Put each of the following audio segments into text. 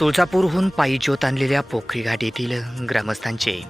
तुळजापूरहून पायी ज्योत आणलेल्या पोखरी घाट येथील ग्रामस्थांचे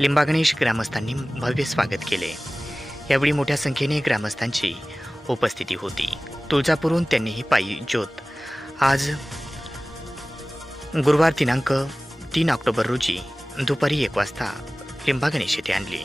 लिंबागणेश ग्रामस्थांनी भव्य स्वागत केले. यावेळी मोठ्या संख्येने ग्रामस्थांची उपस्थिती होती. तुळजापूरहून त्यांनी ही पायी ज्योत आज गुरुवार दिनांक तीन ऑक्टोबर रोजी दुपारी एक वाजता लिंबागणेश येथे आणली.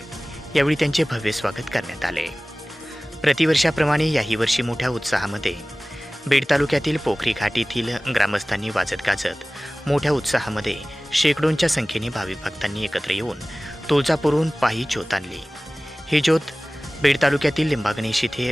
यावेळी त्यांचे भव्य स्वागत करण्यात आले. प्रतिवर्षाप्रमाणे याही वर्षी मोठ्या उत्साहामध्ये बीड तालुक्यातील पोखरी घाट येथील ग्रामस्थांनी वाजत गाजत मोठ्या उत्साहामध्ये शेकडोंच्या संख्येने भाविक भक्तांनी एकत्र येऊन तुळजापूरहून पायी ज्योत आणली. ही ज्योत बीड तालुक्यातील लिंबागणेश इथे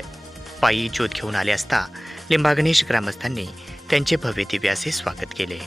पायी ज्योत घेऊन आले असता लिंबागणेश ग्रामस्थांनी त्यांचे भव्य दिव्य असे स्वागत केले.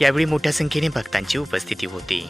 यावेळी मोठ्या संख्येने भक्तांची उपस्थिती होती.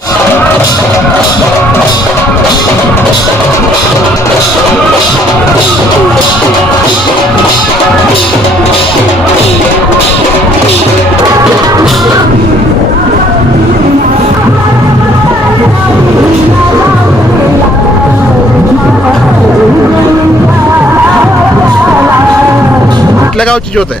कुठल्या गावची ज्योत आहे?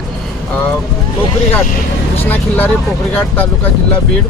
पोखरीघाट पोखरी घाट कृष्णा खिल्लारी पोखरी घाट तालुका जिल्हा बीड.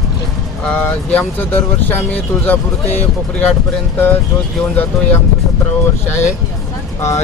हे आमचं दरवर्षी आम्ही तुळजापूर ते पोखरी घाटपर्यंत ज्योत घेऊन जातो. हे आमचं सतरावं वर्ष आहे.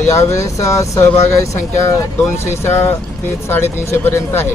यावेळेस अ, सहभागाची संख्या दोनशेच्या ते साडेतीनशेपर्यंत आहे.